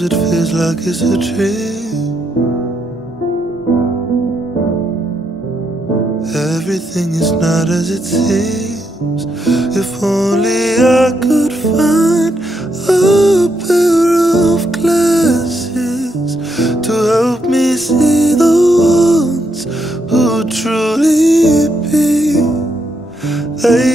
Sometimes it feels like it's a dream. Everything is not as it seems. If only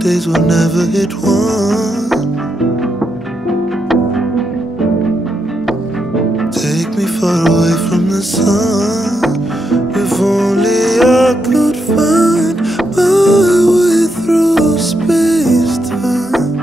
days will never hit one. Take me far away from the sun. If only I could find my way through space time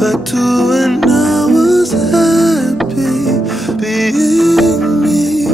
back to when I was happy being me.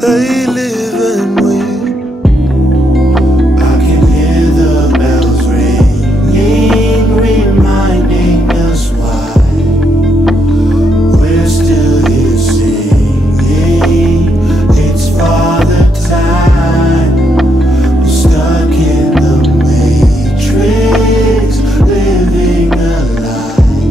Live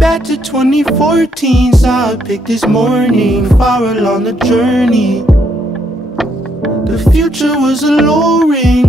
back to 2014. Saw a pic this morning, far along the journey. The future was alluring.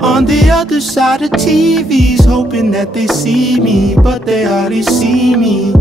On the other side of TVs, hoping that they see me, but they already see me.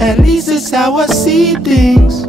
At least that's how I see things.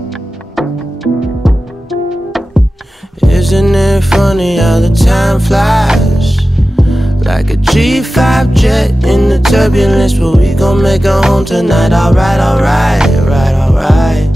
Isn't it funny how the time flies? Like a G5 jet in the turbulence, but we gon' make it home tonight. Alright, alright, alright, alright.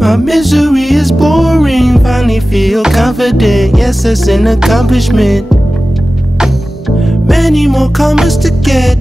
My misery is boring, finally feel confident. Yes, it's an accomplishment. Many more commas to get.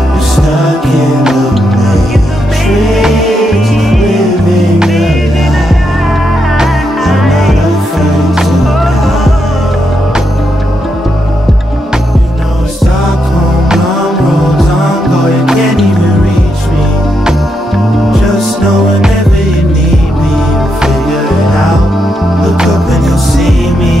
look up and you'll see me.